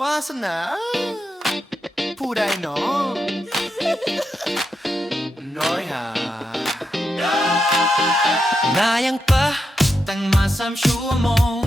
วาสนา ผู้ใดหนอ น้อยหานายังปะตั้งมาสามชั่วโมง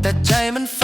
แต่ใจมันแฟ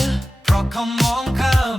ลเพราะเขามองข้าม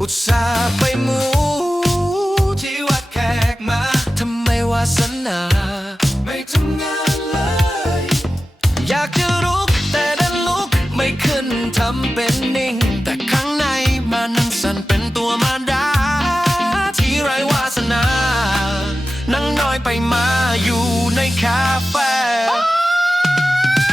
อุตส่าห์ไปมู ที่วัดแขกมาทำไมวาสนา ไม่ทำงานเลย อยากจะลุกแต่ดันลุกไม่ขึ้นทำเป็น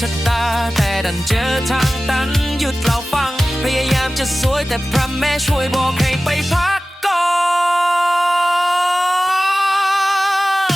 ชะตา แต่ดันเจอทางตันหยุดเราฟัง พยายามจะสวยแต่พระแม่ช่วยบอกให้ไปพักก่อ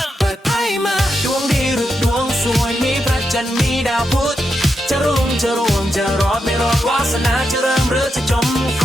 นเปิดไพ่มาดวงดีหรือดวงสวยมีพระจันทร์มีดาวพุธจะรุ่งจะรวงจะรอดไม่รอดวาสนาจะเริ่มหรือจะจมก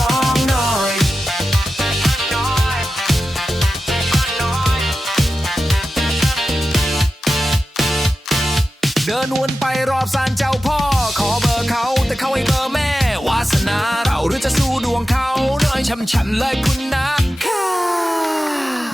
เดินวนไปรอบศาลเจ้าพ่อ ขอเบอร์เขาแต่เขาให้เบอร์แม่ วาสนาเราหรือจะสู้ดวงเขาน้อยช้ำฉันเลยคุณนะค่ะ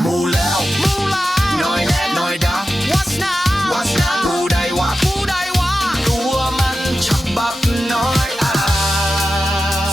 มูแล้วมูล้วน้อยแน่น้อยดังวาสนาวาสนาผู้ใดว่าผู้ใดว่าตัวมันฉบับน้อยอ่า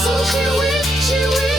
สู้ชีวิตชีวิต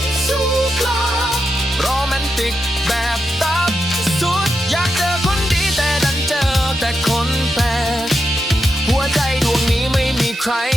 ใคร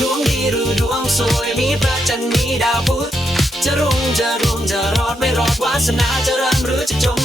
ดวงดีหรือดวงสวยมีพระจันทร์มีดาวพุธจะรุ่งจะรุ่งจะรอดไม่รอดวาสนาจะเริ่มหรือจะจม